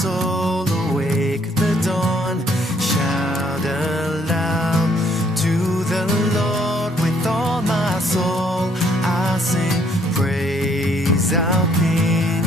soul awake the dawn shout aloud to the lord with all my soul. I sing praise our king.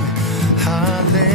Hallelujah.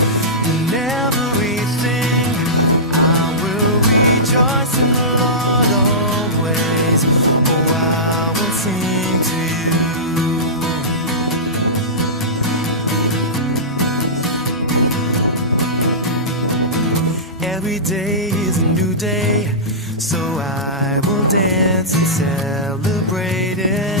Every day is a new day, so I will dance and celebrate it.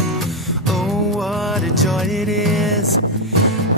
Oh, what a joy it is!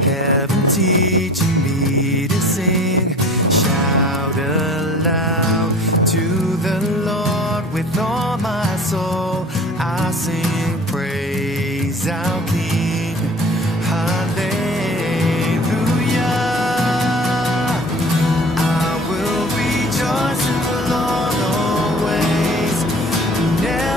Heaven teaching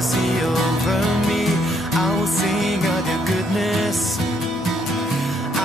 mercy over me. I will sing of your goodness.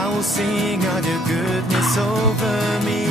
I will sing of your goodness over me.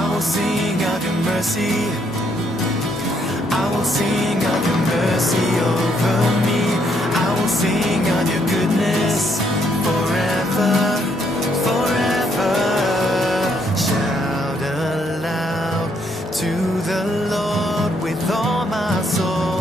I will sing of your mercy. I will sing of your mercy over me. I will sing of your goodness forever, forever. Shout aloud to the Lord with all my soul.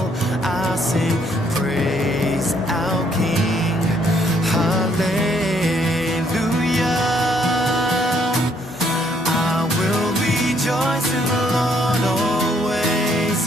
rejoice in the Lord always.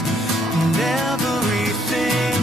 Everything,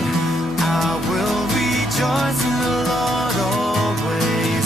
I will rejoice in the Lord always.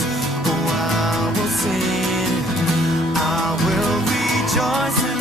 Oh, I will sing. I will rejoice